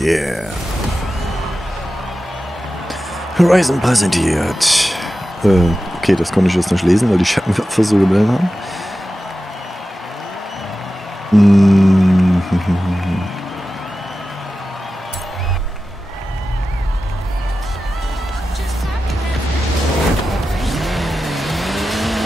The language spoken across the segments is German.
Yeah. Horizon präsentiert. Äh, okay, das konnte ich jetzt nicht lesen, weil die Schattenwerfer so geblendet haben. Mm.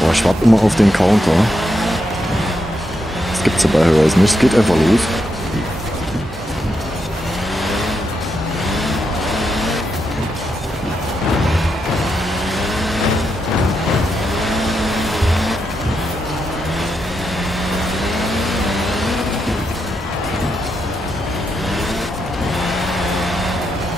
Boah, ich warte immer auf den Counter. Das gibt's ja bei Horizon nicht. Es geht einfach los.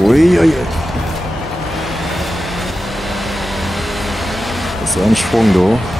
Ui, ui, ui. Das ist ein Sprung, du.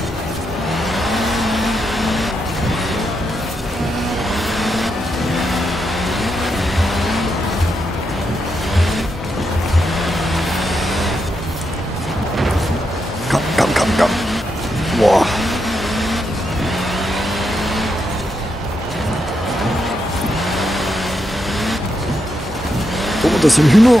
Das sind Hühner.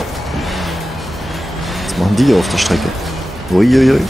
Was machen die auf der Strecke? Uiuiui.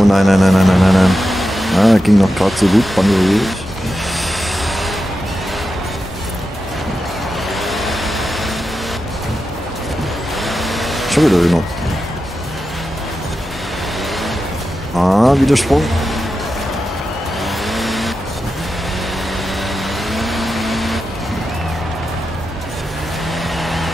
Oh nein, nein, nein, nein, nein, nein, nein. Ah, ging noch gerade so gut, bandelig. Schon wieder Hühner. Ah, Widersprung.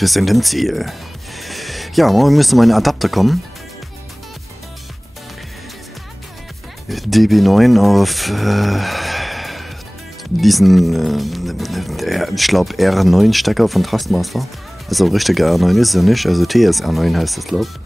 Wir sind im Ziel. Ja, morgen müsste mein Adapter kommen. DB9 auf äh, diesen, äh, ich glaube, R9-Stecker von Trustmaster. Also richtiger R9 ist es ja nicht, also TSR9 heißt das, glaube ich.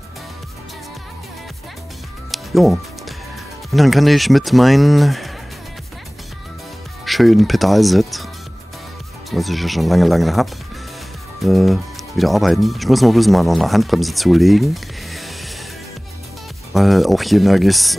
Jo. Und dann kann ich mit meinem schönen Pedalset, was ich ja schon lange, lange habe, äh, wieder arbeiten. Ich muss mal ein bisschen mal noch eine Handbremse zulegen. Weil auch hier merke ich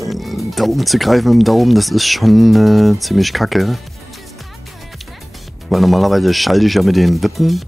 da oben zu greifen mit dem Daumen, das ist schon äh, ziemlich kacke. Weil normalerweise schalte ich ja mit den Wippen.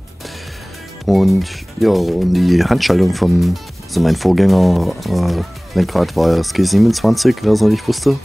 Und ja, und die Handschaltung vom, also mein Vorgänger äh, Lenkrad war das G27, wer es noch nicht wusste.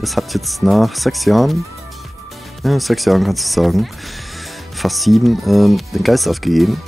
Es hat jetzt nach sechs Jahren, ja, sechs Jahren kannst du sagen, fast sieben, ähm, den Geist aufgegeben.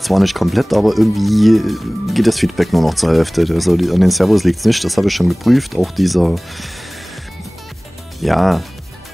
Zwar nicht komplett, aber irgendwie geht das Feedback nur noch zur Hälfte. Also an den Servos liegt es nicht, das habe ich schon geprüft. Auch dieser, ja,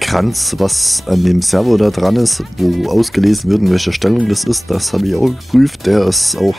Kranz, was an dem Servo da dran ist, wo ausgelesen wird, in welcher Stellung das ist, das habe ich auch geprüft. Der ist auch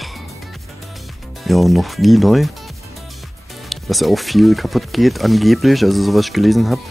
ja noch wie neu. Was ja auch viel kaputt geht, angeblich, also so was ich gelesen habe.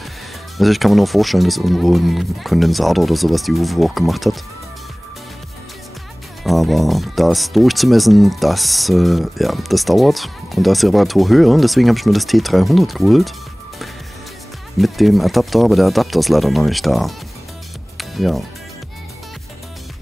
Also ich kann mir nur vorstellen, dass irgendwo ein Kondensator oder sowas die Hufe auch gemacht hat. Aber das durchzumessen, das, äh, ja, das dauert. Und da ist die Reparatur höher und deswegen habe ich mir das T300 geholt. Mit dem Adapter, aber der Adapter ist leider noch nicht da. Ja.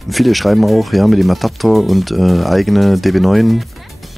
Und viele schreiben auch, ja, mit dem Adapter und äh, eigene DB9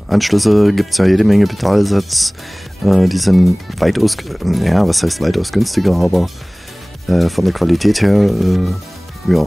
Anschlüsse gibt es ja jede Menge Pedalsets. Äh, die sind weitaus, ja, was heißt weitaus günstiger, aber äh, von der Qualität her, äh, ja,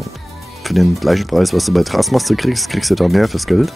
für den gleichen Preis, was du bei Trustmaster kriegst, kriegst du da mehr fürs Geld.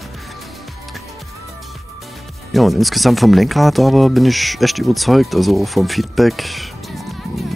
Ja, und insgesamt vom Lenkrad aber bin ich echt überzeugt, also vom Feedback.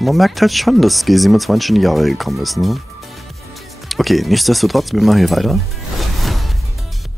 man merkt halt schon, dass G27 in die Jahre gekommen ist, ne? Okay, nichtsdestotrotz, wir machen hier weiter.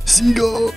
Sieger!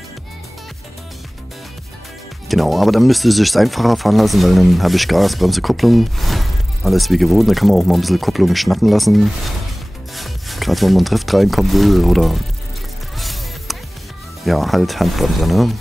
Genau, aber dann müsste es sich einfacher fahren lassen, weil dann habe ich Gas, Bremse, Kupplung. Alles wie gewohnt, da kann man auch mal ein bisschen Kupplung schnappen lassen. Gerade wenn man Drift reinkommen will oder ja, halt Handbremse, ne?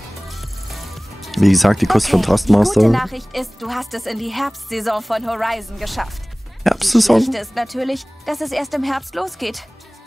Wie gesagt, die kostet Okay, von Trustmaster. Die gute Nachricht ist, du hast es in die Herbstsaison von Horizon geschafft. Die Herbstsaison. schlechte ist natürlich, dass es erst im Herbst losgeht.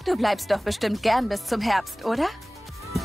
Du bleibst doch bestimmt gern bis zum Herbst, oder?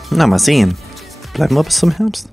Na, mal sehen. Bleiben wir bis zum Herbst.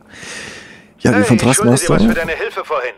Ja, die Hey, von ich schulde dir was für deine Hilfe vorhin.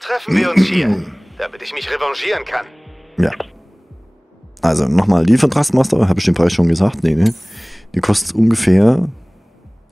Treffen wir uns hier, damit ich mich revanchieren kann. Ja. Also nochmal, die von Trustmaster, habe ich den Preis schon gesagt? Nee, ne? Die kostet ungefähr,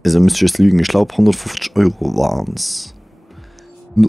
also müsste ich jetzt lügen, ich glaube 150 Euro waren es.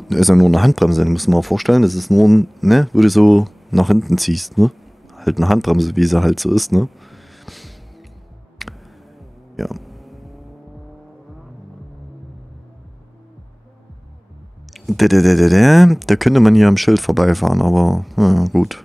Ist ja nur eine Handbremse, muss man mal vorstellen. Das ist nur ein, ne, wo du so nach hinten ziehst, ne? Halt eine Handbremse, wie sie halt so ist, ne? Ja. Da, könnte man hier am Schild vorbeifahren, aber ja, gut.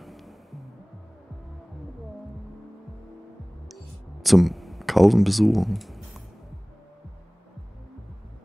Zum Kaufen, Besuchen.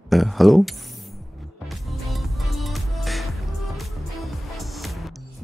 Äh, hallo?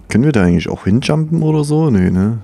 Können wir da eigentlich auch hinjumpen oder so? Nee, ne?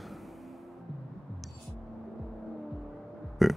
Nö.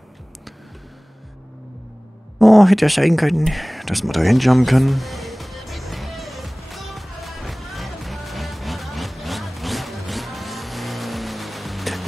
Oh, hätte ja sein können, dass wir da hinjumpen können.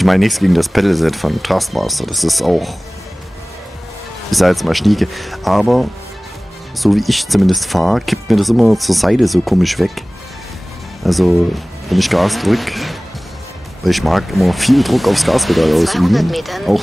Ich meine nichts gegen das Pedalset von Trustmaster. Das ist auch. Ist ja jetzt mal schnieke. Aber so wie ich zumindest fahre, kippt mir das immer zur Seite so komisch weg. Also, wenn ich Gas drücke, weil ich mag immer viel Druck aufs Gaspedal 200 ausüben. Auch,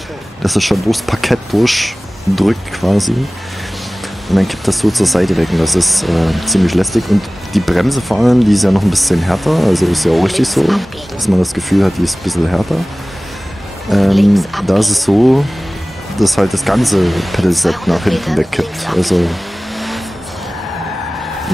dass es schon durchs Parkett durchdrückt quasi. Und dann kippt das so zur Seite weg und das ist äh, ziemlich lästig. Und die Bremse vor allem, die ist ja noch ein bisschen härter. Also ist ja auch richtig so, dass man das Gefühl hat, die ist ein bisschen härter. Ähm, da ist es so, dass halt das ganze Pedalset nach hinten wegkippt. Also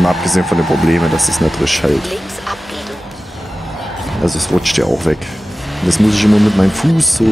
mal abgesehen von den Problemen, dass es nicht richtig hält. Also es rutscht ja auch weg. Das muss ich immer mit meinem Fuß so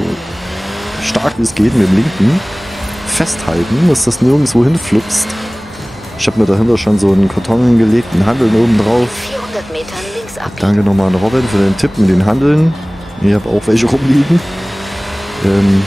stark wie es geht, mit dem linken, festhalten, dass das nirgendwo hinflupst. Ich habe mir dahinter schon so einen Karton gelegt, einen Handeln oben drauf. 400 Metern links abbiegen. Danke nochmal an Robin für den Tipp mit den Handeln. Ich habe auch welche rumliegen. Ähm,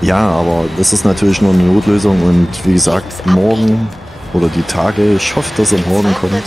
ja, aber das ist natürlich nur eine Notlösung und wie gesagt, morgen oder die Tage, ich hoffe, dass er morgen 200 kommt.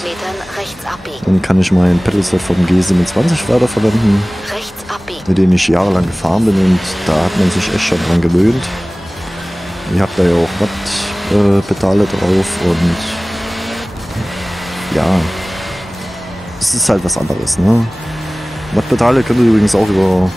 Dann kann ich mein Pedalset vom G27 weiterverwenden. Mit denen ich jahrelang gefahren bin und da hat man sich echt schon dran gewöhnt. Ihr habt da ja auch Watt-Pedale drauf und ja, es ist halt was anderes, ne? Watt-Pedale könnt ihr übrigens auch über,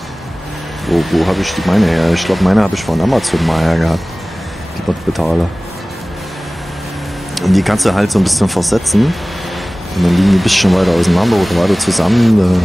wo, wo habe ich die meine her? Ich glaube, meine habe ich von Amazon mal her gehabt, die Watt-Pedale. Und die kannst du halt so ein bisschen versetzen und dann liegen die ein bisschen weiter auseinander oder weiter zusammen. Äh,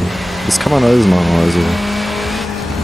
Das kann man alles machen, also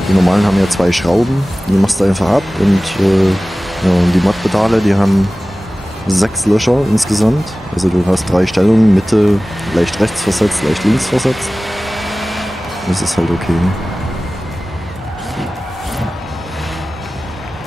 die normalen haben ja zwei Schrauben, die machst du einfach ab und äh, und die Mattpedale, die haben sechs Löcher insgesamt. Also du hast drei Stellungen, Mitte, leicht rechts versetzt, leicht links versetzt. Das ist halt okay.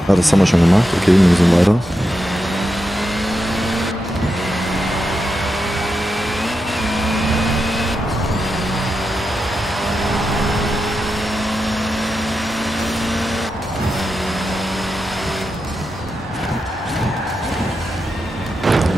Ja, das haben wir schon gemacht. Okay, wir müssen weiter.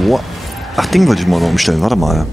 Boah. Ach, Ding wollte ich mal noch umstellen. Warte mal.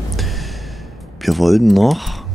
Wir wollten noch.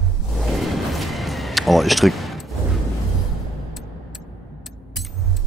Oh, ich drück.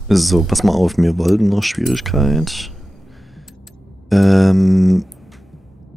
So, pass mal auf. Wir wollten noch Schwierigkeit. Ähm.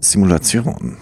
Simulation.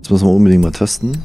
Das müssen wir unbedingt mal testen.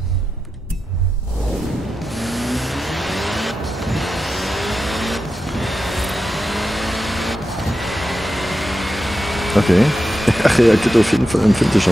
Okay. Ach, er geht auf jeden Fall empfindlicher.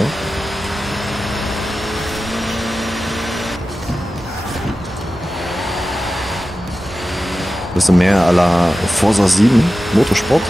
Bisschen mehr à la Forza 7 Motorsport.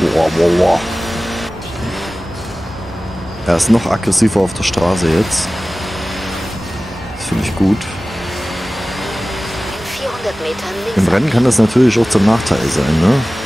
Boah, boah, boah. Er ist noch aggressiver auf der Straße jetzt. Das finde ich gut. In 400 Metern links Im Rennen kann das natürlich auch zum Nachteil sein, ne?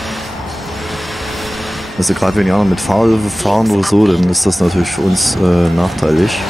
Also gerade wenn die anderen mit Fahrhilfe fahren oder so, dann ist das natürlich für uns äh, nachteilig.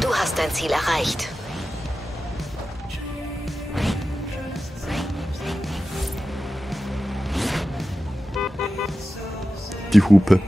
Du hast dein Ziel erreicht. Die Hupe.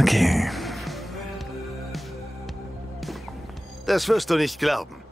Okay. Das wirst du nicht glauben.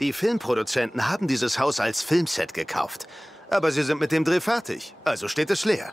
Die Filmproduzenten haben dieses Haus als Filmset gekauft. Aber sie sind mit dem Dreh fertig, also steht es leer.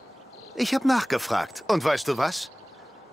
Ich habe nachgefragt. Und weißt du was?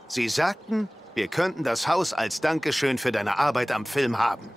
Sie sagten, wir könnten das Haus als Dankeschön für deine Arbeit am Film haben.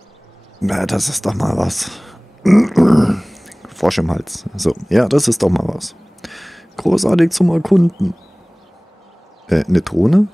Na, das ist doch mal was. Frosch im Hals. So, ja, das ist doch mal was. Großartig zum Erkunden. Äh, eine Drohne?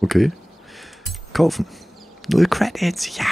Okay. Kaufen. Null Credits, ja.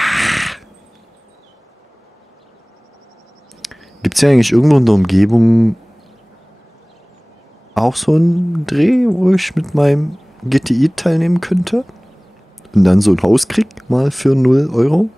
Gibt es hier eigentlich irgendwo in der Umgebung auch so einen Dreh, wo ich mit meinem GTI teilnehmen könnte? Und dann so ein Haus krieg, mal für 0 Euro?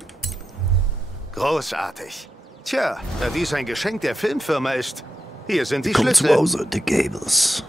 Großartig. Tja, da dies ein Geschenk der Filmfirma ist, hier sind die zu Schlüssel. Hause, The Gables.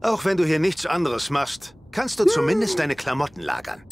Auch wenn du hier nichts anderes machst, kannst du zumindest deine Klamotten lagern.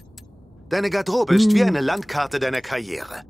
Deine Garderobe ist wie eine Landkarte deiner Karriere.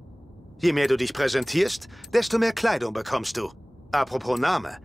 Je mehr du dich präsentierst, desto mehr Kleidung bekommst du. Apropos Name.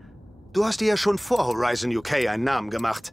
Du hast dir ja schon vor Horizon UK einen Namen gemacht.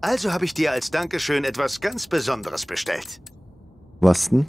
Also habe ich dir als Dankeschön etwas ganz Besonderes bestellt. Was denn?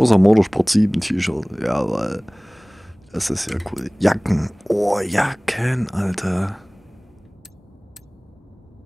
Forza Motorsport 7 T-Shirt. Jawohl. Das ist ja cool. Jacken. Oh, Jacken, Alter.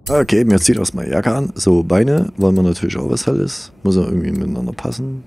Okay, mir zieht erstmal Jacke an. So, Beine wollen wir natürlich auch was Helles. Muss ja irgendwie miteinander passen.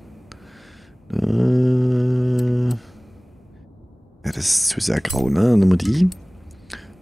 Äh, ja, das ist zu sehr grau, ne? Nimm die.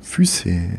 Füße.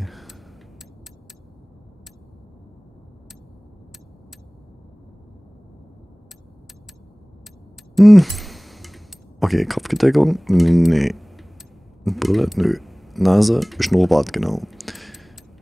Hm. Okay, Kopfgedeckung? Nee. Brille? Nö. Nase? Schnurrbart, genau.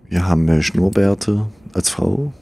Wir haben äh, Schnurrbärte als Frau.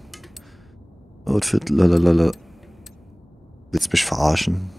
Outfit, lalalala. Willst mich verarschen?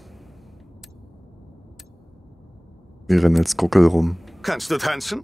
Wir rennen als Gockel rum. Kannst du tanzen?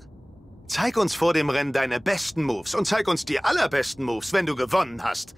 Zeig uns vor dem Rennen deine besten Moves und zeig uns die allerbesten Moves, wenn du gewonnen hast.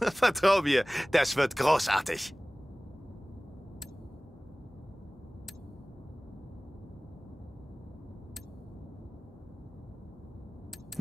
Vertrau mir, das wird großartig.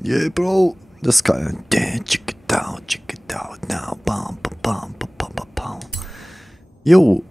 Yeah, Bro. Das ist geil. Da, chick it down, chick it down, now, bam, bam, bam, bam, bam, bam. Jo.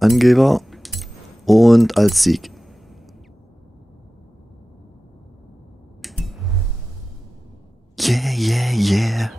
Angeber. Und als Sieg. Yeah, yeah, yeah.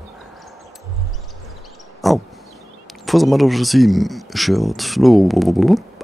Au. Forza Motorsport 7. Shirt.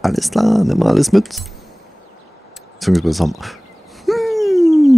Alles klar, nimm mal alles mit. Beziehungsweise haben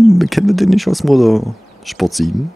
hm, kennen wir den nicht aus Motorsport 7?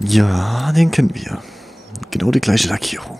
Ja, den kennen wir. Genau die gleiche Lackierung.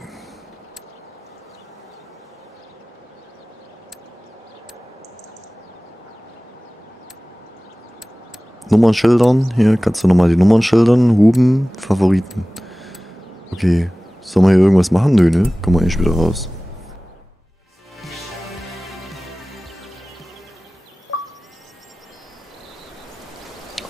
Nummern schildern. Hier kannst du nochmal die Nummern schildern. Huben, Favoriten. Okay. Sollen wir hier irgendwas machen? Nö, ne? Kommen wir eigentlich wieder raus.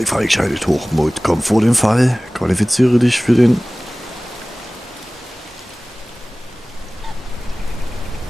Erfolg freigeschaltet. Hochmod. Komm vor dem Fall. Qualifiziere dich für den...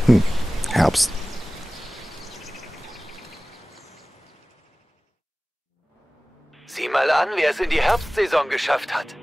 Hm. Herbst. Sieh mal an, wer es in die Herbstsaison geschafft hat.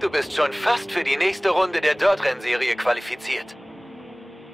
Du bist schon fast für die nächste Runde der Dirt-Rennserie qualifiziert.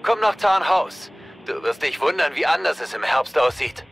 Komm nach Tarnhaus. Du wirst dich wundern, wie anders es im Herbst aussieht.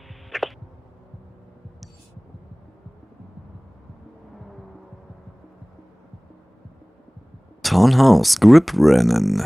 Townhouse. Grip Rennen.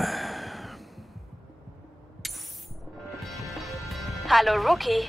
Hallo Hallo Rookie.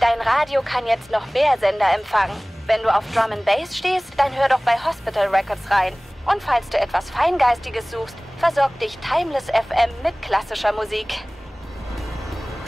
Dein Radio kann jetzt noch mehr Sender empfangen. Wenn du auf Drum and Bass stehst, dann hör doch bei Hospital Records rein. Und falls du etwas Feingeistiges suchst, versorgt dich Timeless FM mit klassischer Musik.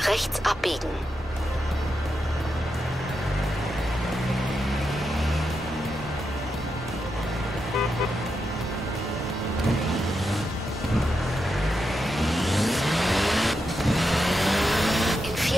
Rechts abbiegen.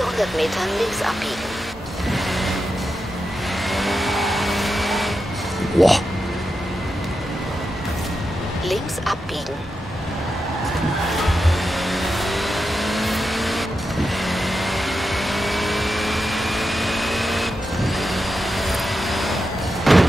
400 Metern links abbiegen. Boah. Links abbiegen.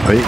Hey.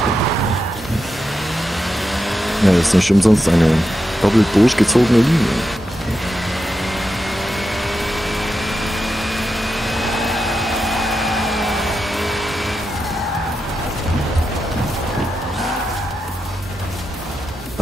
Ja, das ist nicht umsonst eine doppelt durchgezogene Linie.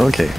Okay.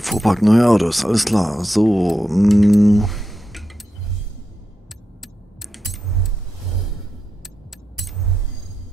Fuhrpark neue Autos, alles klar. So, mh.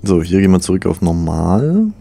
So, hier gehen wir zurück auf normal.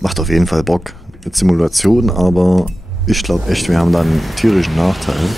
Macht auf jeden Fall Bock mit Simulation, aber ich glaube echt, wir haben da einen tierischen Nachteil.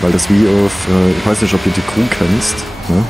Weil das wie auf, äh, ich weiß nicht, ob du die Crew kennst. Ne?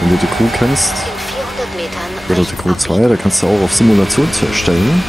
Wenn du die Crew kennst, In 400 Metern oder die Crew 2, abbiegen. da kannst du auch auf Simulation stellen.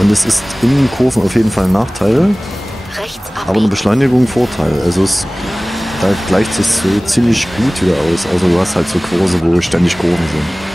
Und es ist in Kurven auf jeden Fall ein Nachteil. Aber eine. Beschleunigung Vorteil. Also es, da gleicht sich so ziemlich gut wieder aus. Also du hast halt so Kurse, wo ständig Kurven sind.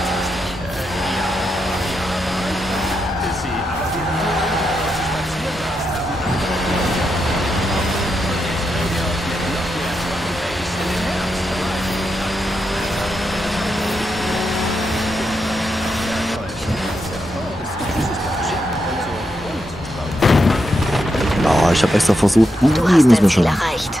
Ah, ich habe extra versucht. Uh, Du hier hast müssen wir schon. Erreicht.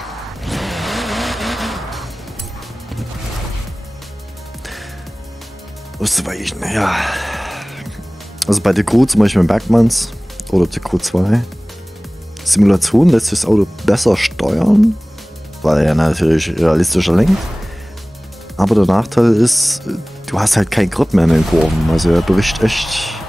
Auszuweichen, ja. Also bei der Crew, zum Beispiel in Bergmanns oder der Crew 2, Simulation lässt sich das Auto besser steuern, weil er natürlich realistischer lenkt. Aber der Nachteil ist, du hast halt kein Grip mehr in den Kurven. Also er bricht echt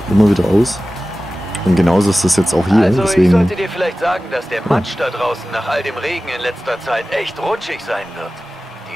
immer wieder aus. Und genauso ist das jetzt auch hier. Also ich deswegen, sollte dir vielleicht sagen, dass der Matsch da draußen nach all dem Regen in letzter Zeit echt rutschig sein wird.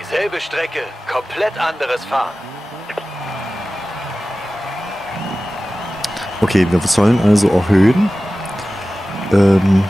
Dieselbe Strecke, komplett anderes Fahren. Okay, wir sollen also erhöhen. Ähm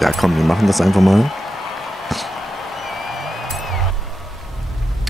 ja, komm, wir machen das einfach mal.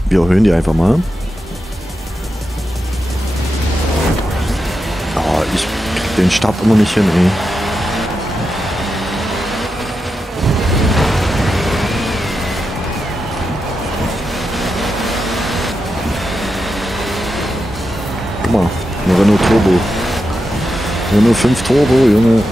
Wir erhöhen die einfach mal. Den Start immer nicht hin, ey. Guck mal, eine Renault Turbo. Renault 5 Turbo, Junge.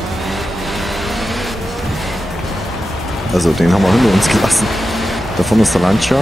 Also, den haben wir hinter uns gelassen. Da vorne ist der Lancia.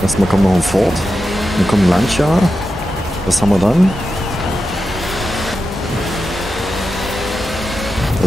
Erstmal kommt noch ein Ford. Dann kommt ein Lancia. Was haben wir dann?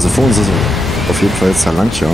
Also vor uns ist auf jeden Fall Lancia.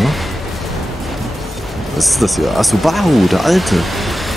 Was ist das hier? Ah, Subaru, der alte.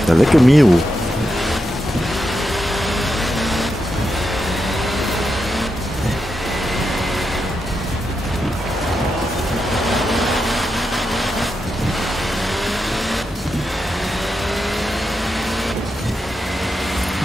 Der lecke Mio.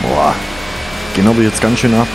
Boah, gehen aber jetzt ganz schön ab.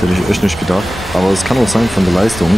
Hätte ich echt nicht gedacht. Aber es kann auch sein von der Leistung,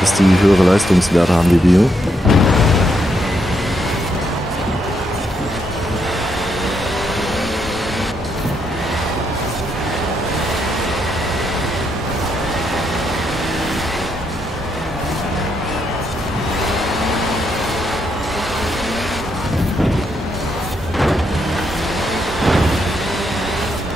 dass die höhere Leistungswerte haben wie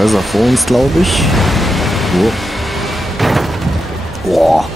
Impressor vor uns, glaube ich. So. Boah.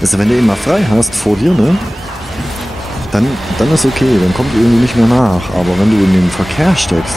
Also wenn du mal frei hast vor dir, ne? Dann, dann ist okay, dann kommt irgendwie nicht mehr nach. Aber wenn du in den Verkehr steckst,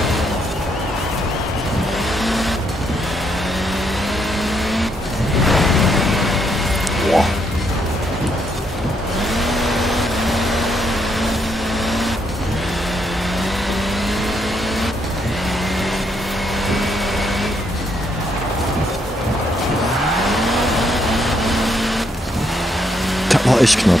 echt knapp.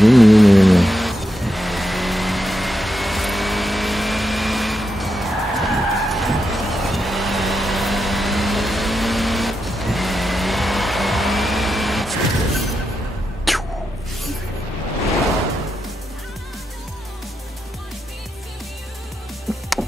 Junge, Junge, Junge.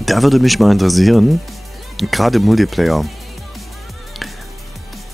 Da würde mich mal interessieren, gerade im Multiplayer.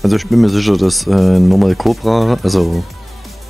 Also ich bin mir sicher, dass äh, Normal Cobra, also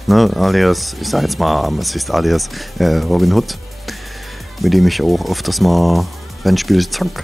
ne, alias, ich sag jetzt mal, was ist alias, äh, Robin Hood, mit dem ich auch öfters mal Rennspiele zack,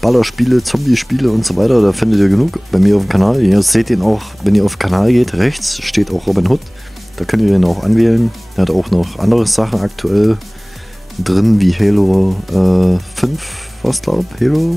Ballerspiele, Zombie-Spiele und so weiter, da findet ihr genug bei mir auf dem Kanal. Ihr seht ihn auch, wenn ihr auf den Kanal geht, rechts steht auch Robin Hood. Da könnt ihr ihn auch anwählen. Er hat auch noch andere Sachen aktuell drin, wie Halo äh, 5, was glaub? Halo?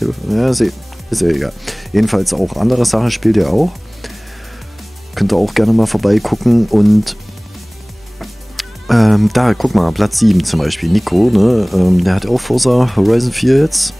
Halo ja, ist, eh- ist ja egal. Jedenfalls auch andere Sachen spielt er auch. Könnt ihr auch gerne mal vorbeigucken und ähm, da, guck mal, Platz 7 zum Beispiel, Nico, ne? Ähm, der hat auch Forza Horizon 4 jetzt.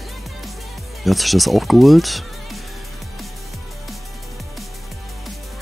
Der hat sich das auch geholt.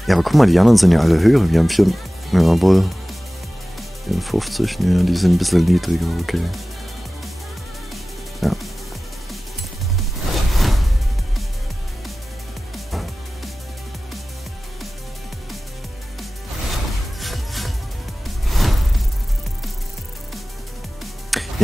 Ja, aber guck mal, die anderen sind ja alle höher. Wir haben 4, ja, wohl 54, ne, die sind ein bisschen niedriger, okay.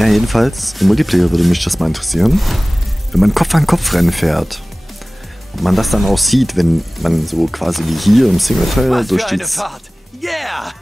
Ja, jedenfalls, im Multiplayer würde mich das mal interessieren. Wenn man Kopf an Kopf Rennen fährt, ob man das dann auch sieht, wenn man so quasi wie hier im Singleplayer durch die! Yeah!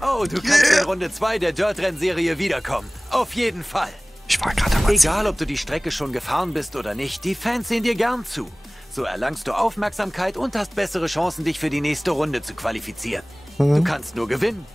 Oh, du kannst in Runde 2 der Dirt-Rennserie wiederkommen. Auf jeden Fall. Ich war gerade am Egal, ob du die Strecke schon gefahren bist oder nicht, die Fans sehen dir gern zu. So erlangst du Aufmerksamkeit und hast bessere Chancen, dich für die nächste Runde zu qualifizieren. Du kannst nur gewinnen.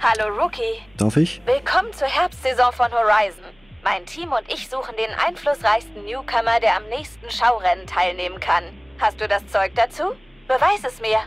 Hallo Rookie. Darf ich? Willkommen zur Herbstsaison von Horizon. Mein Team und ich suchen den einflussreichsten Newcomer, der am nächsten Schaurennen teilnehmen kann. Hast du das Zeug dazu? Beweis es mir.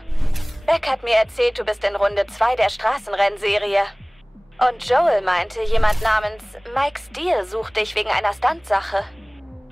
Beck hat mir erzählt, du bist in Runde 2 der Straßenrennserie. Und Joel meinte, jemand namens Mike Steele sucht dich wegen einer Stuntsache.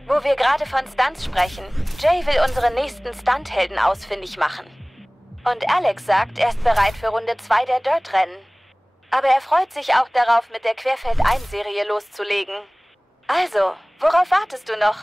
Wo wir gerade von Stunts sprechen, Jay will unsere nächsten Stunthelden ausfindig machen. Und Alex sagt, er ist bereit für Runde 2 der Dirt-Rennen. Aber er freut sich auch darauf, mit der Querfeld-1-Serie loszulegen. Also, worauf wartest du noch?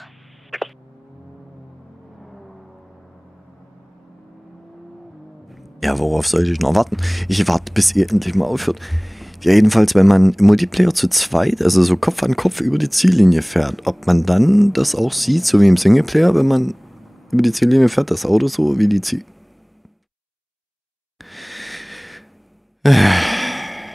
Ja, worauf sollte ich noch warten? Ich warte, bis ihr endlich mal aufhört. Ja, jedenfalls, wenn man im Multiplayer zu zweit, also so Kopf an Kopf über die Ziellinie fährt, ob man dann das auch sieht, so wie im Singleplayer, wenn man über die Ziellinie fährt, das Auto so wie die Ziel.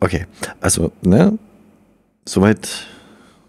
Okay, also, ne? Soweit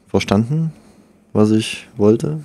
verstanden, was ich wollte?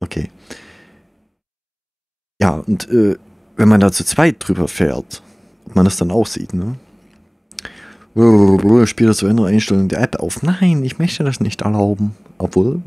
Okay. Ja, und äh, wenn man da zu zweit drüber fährt, ob man das dann auch sieht, ne? Spiele zur inneren Einstellung der App auf. Nein, ich möchte das nicht erlauben. Obwohl,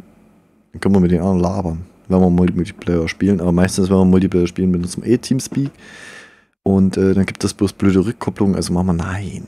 dann können wir mit den anderen labern, wenn wir Multiplayer spielen. Aber meistens, wenn wir Multiplayer spielen, benutzen wir eh Teamspeak. Und äh, dann gibt es bloß blöde Rückkopplung, also machen wir nein.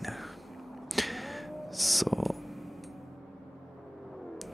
So.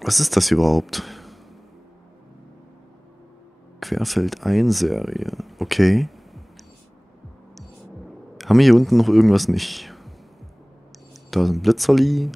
Was ist das überhaupt? Querfeld-Ein-Serie. Okay. Haben wir hier unten noch irgendwas nicht? Da ist ein Blitzerli.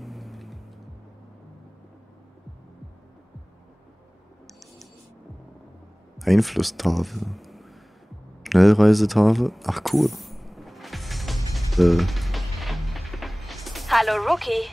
Einflusstafel. Schnellreisetafel. Ach cool. Äh, Hallo Rookie.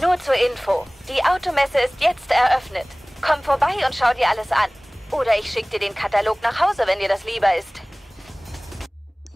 Nur zur Info. Die Automesse ist jetzt eröffnet. Komm vorbei und schau dir alles an. Oder ich schick dir den Katalog nach Hause, wenn dir das lieber ist.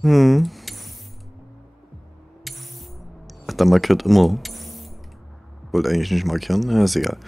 hm. Ach, der markiert immer. Wollte eigentlich nicht markieren. Ja, ist egal.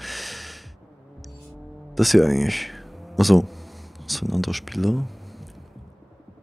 Das hier eigentlich. Achso. Was für ein anderer Spieler?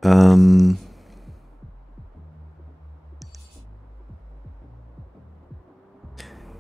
Ähm.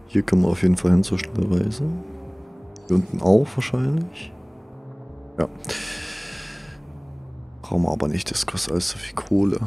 Hier können wir auf jeden Fall hin zur Schnellreise. Hier unten auch wahrscheinlich. Ja. Brauchen wir aber nicht, das kostet alles so viel Kohle.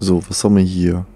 So, was haben wir hier?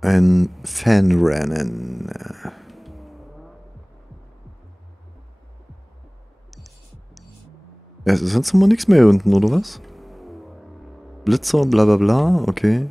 Ein Fanrennen. Ja, es ist sonst mal nichts mehr hier unten, oder was? Blitzer, bla bla bla, okay.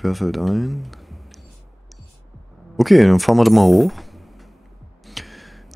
Querfeld ein. Okay, dann fahren wir da mal hoch.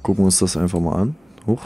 Gucken wir uns das einfach mal an. Hoch.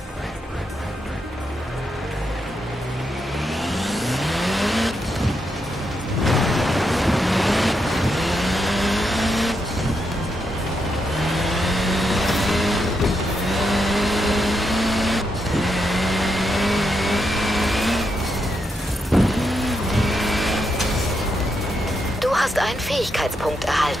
Fähigkeitspunkt erhalten.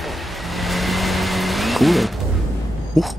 Cool. Huch.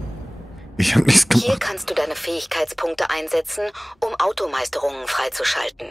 Ich habe nichts Hier gemacht. kannst du deine Fähigkeitspunkte einsetzen, um Automeisterungen freizuschalten.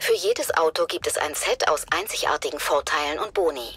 Für jedes Auto gibt es ein Set aus einzigartigen Vorteilen und Boni.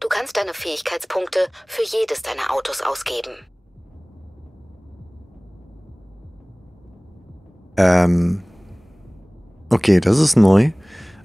Du kannst deine Fähigkeitspunkte für jedes deiner Autos ausgeben. Ähm. Okay, das ist neu.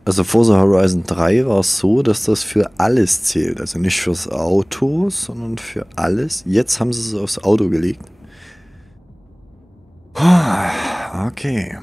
Also Forza Horizon 3 war es so, dass das für alles zählt. Also nicht fürs Auto, sondern für alles. Jetzt haben sie es aufs Auto gelegt. Ah, Okay.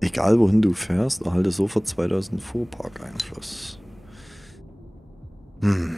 Egal wohin du fährst, erhalte sofort 2000 Fuhrparkeinfluss. Hm.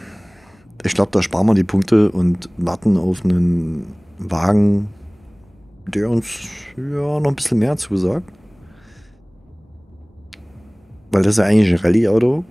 Ich glaube, da sparen wir die Punkte und warten auf einen Wagen, der uns ja noch ein bisschen mehr zusagt. Weil das ist ja eigentlich ein Rallye-Auto.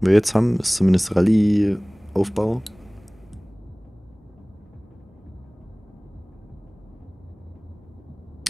Wir jetzt haben, ist zumindest Rallye-Aufbau.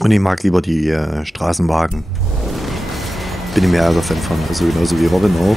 Und ich mag lieber die äh, Straßenwagen. Bin ich mehr der Fan von, also genauso wie Robin auch.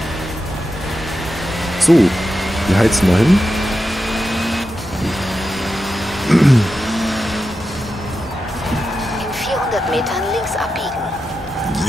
So, wir heizen mal hin.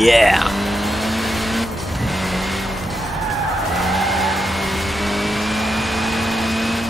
Yeah!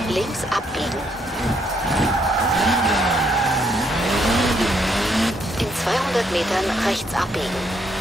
Links abbiegen. In 200 Metern rechts abbiegen.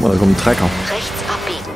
Oh, da kommt ein Trecker. Rechts abbiegen.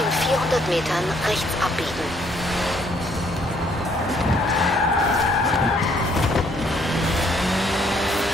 In 400 Metern rechts abbiegen.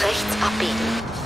Rechts abbiegen.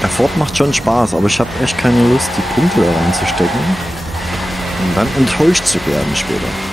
Der Ford macht schon Spaß, aber ich habe echt keine Lust, die Punkte da reinzustecken. Und dann enttäuscht zu werden später.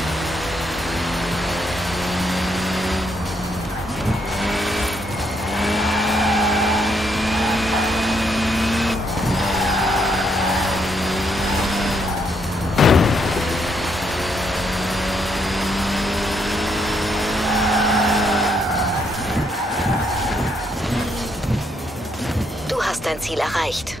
Erreicht.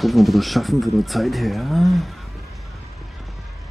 Gucken, ob wir das schaffen von der Zeit her.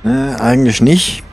Äh, eigentlich nicht.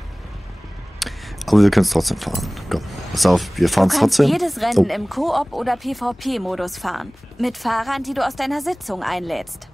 Aber wir können es trotzdem fahren. Komm, pass auf, wir fahren Du es kannst trotzdem. jedes Rennen im Koop- oder PvP-Modus fahren. Mit Fahrern, die du aus deiner Sitzung einlädst.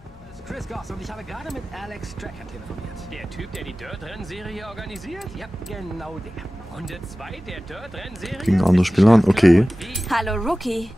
Chris Goss und ich habe gerade mit Alex Stracker telefoniert. Der Typ, der die Dirt-Rennserie organisiert? Ja, genau der. Runde 2 der Dirt-Rennserie? Gegen andere Spieler an, okay. Hallo Rookie.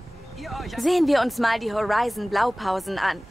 Sehen wir uns mal die Horizon Blaupausen an.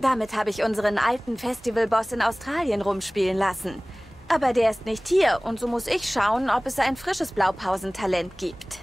Damit habe ich unseren alten Festivalboss in Australien rumspielen lassen. Aber der ist nicht hier und so muss ich schauen, ob es ein frisches Blaupausentalent gibt.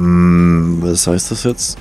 Hm, was heißt das jetzt?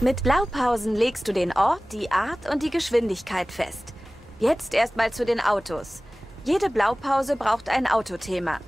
Mit Blaupausen legst du den Ort, die Art und die Geschwindigkeit fest. Jetzt erstmal zu den Autos. Jede Blaupause braucht ein Autothema.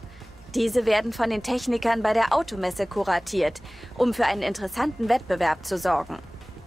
Diese werden von den Technikern bei der Automesse kuratiert, um für einen interessanten Wettbewerb zu sorgen.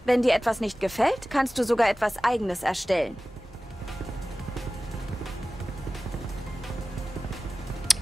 Wenn dir etwas nicht gefällt, kannst du sogar etwas Eigenes erstellen.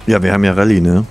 Ja, wir haben ja Rallye, ne?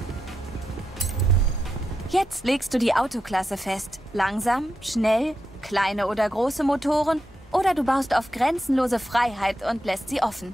Jetzt legst du die Autoklasse fest. Langsam, schnell, kleine oder große Motoren oder du baust auf grenzenlose Freiheit und lässt sie offen.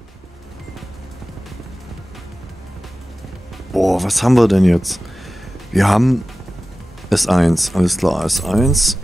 Boah, was haben wir denn jetzt? Wir haben S1, alles klar, S1.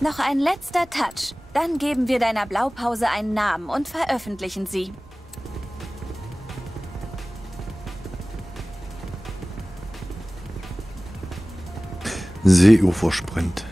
Noch ein letzter Touch. Dann geben wir deiner Blaupause einen Namen und veröffentlichen sie. Seeufersprint.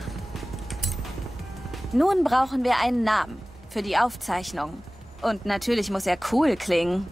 Nun brauchen wir einen Namen für die Aufzeichnung. Und natürlich muss er cool klingen.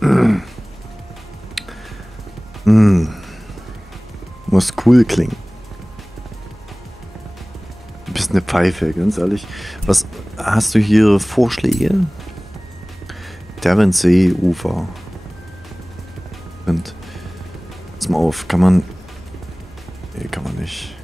Muss cool klingen. Du bist eine Pfeife, ganz ehrlich. Was hast du hier Vorschläge? Deren Seeufer. Und pass mal auf, kann man. Nee, kann man nicht.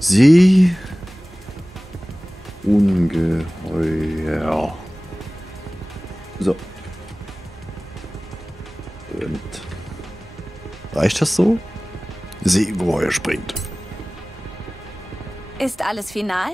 See. Ungeheuer. So. Und reicht das so? Seeungeheuer springt. Ist alles final?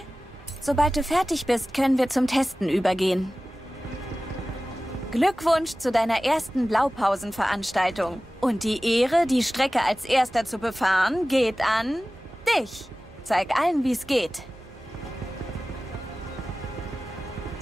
Sobald du fertig bist, können wir zum Testen übergehen. Glückwunsch zu deiner ersten Blaupausenveranstaltung. Und die Ehre, die Strecke als erster zu befahren, geht an dich. Zeig allen, wie es geht.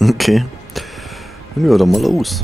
Okay. Dann dann mal los.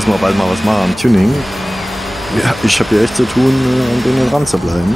Müssen wir bald mal was machen am Tuning. Ja, ich habe hier echt zu tun, äh, an denen dran zu bleiben.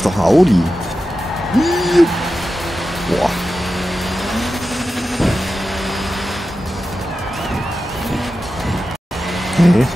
ist doch ein Audi. Boah. Nee.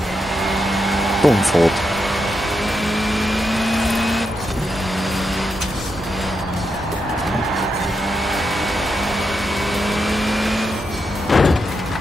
Dumm fort.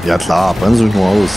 Ja klar, bremse mich nur aus.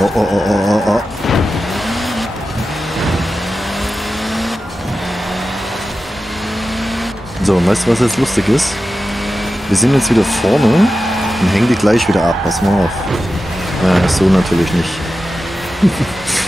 Oh, oh, oh, oh, oh. oh. So, weißt du, was jetzt lustig ist? Wir sind jetzt wieder vorne und hängen die gleich wieder ab. Pass mal auf. Äh, so natürlich nicht.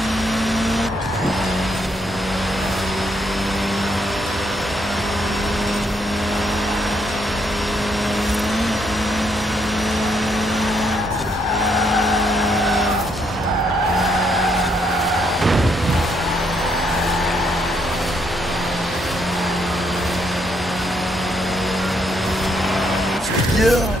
Yeah!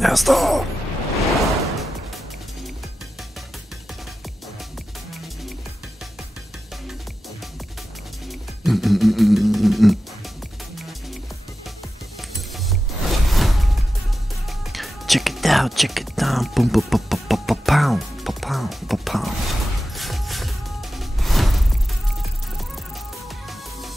Erster! Check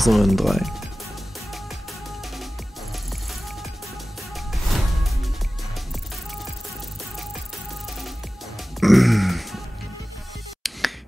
befördert. Straßenrennen 3.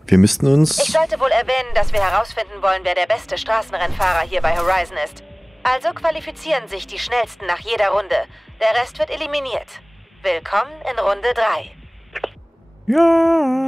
Wir müssten uns. Ich sollte wohl erwähnen, dass wir herausfinden wollen, wer der beste Straßenrennfahrer hier bei Horizon ist. Also qualifizieren sich die Schnellsten nach jeder Runde. Der Rest wird eliminiert. Willkommen in Runde 3.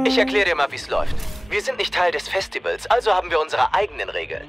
Ich erkläre dir mal, wie's läuft. Wir sind nicht Teil des Festivals, also haben wir unsere eigenen Regeln.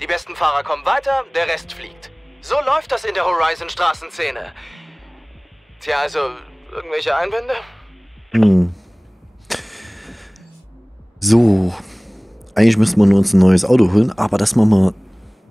Die besten Fahrer kommen weiter, der Rest fliegt. So läuft das in der Horizon-Straßenszene. Tja, also, irgendwelche Einwände? Hm. So. Eigentlich müssten wir nur uns ein neues Auto holen, aber das machen wir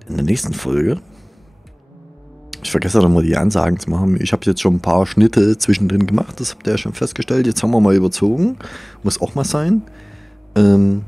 in der nächsten Folge. Ich vergesse doch mal die Ansagen zu machen. Ich habe jetzt schon ein paar Schnitte zwischendrin gemacht, das habt ihr ja schon festgestellt. Jetzt haben wir mal überzogen. Muss auch mal sein. Ähm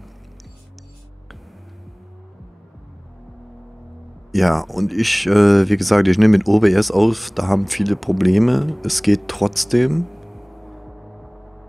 ja, und ich, äh, wie gesagt, ich nehme mit OBS auf, da haben viele Probleme. Es geht trotzdem.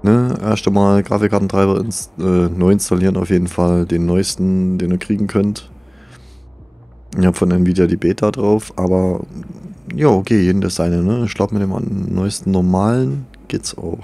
Ne, erst einmal Grafikkartentreiber ins, äh, neu installieren, auf jeden Fall den neuesten, den ihr kriegen könnt. Ich habe von Nvidia die Beta drauf, aber ja, okay, jeden das seine, ne? Ich glaube, mit dem neuesten normalen geht's auch.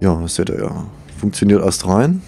Ja, das seht ihr ja. Funktioniert erst rein.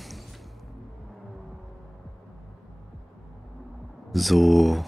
So.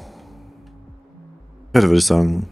Ja, da würde ich sagen,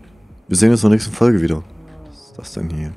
wir sehen uns in der nächsten Folge wieder. Was ist das denn hier?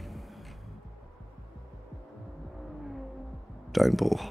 Steinbruch.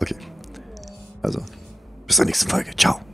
Okay. Also, bis zur nächsten Folge. Ciao.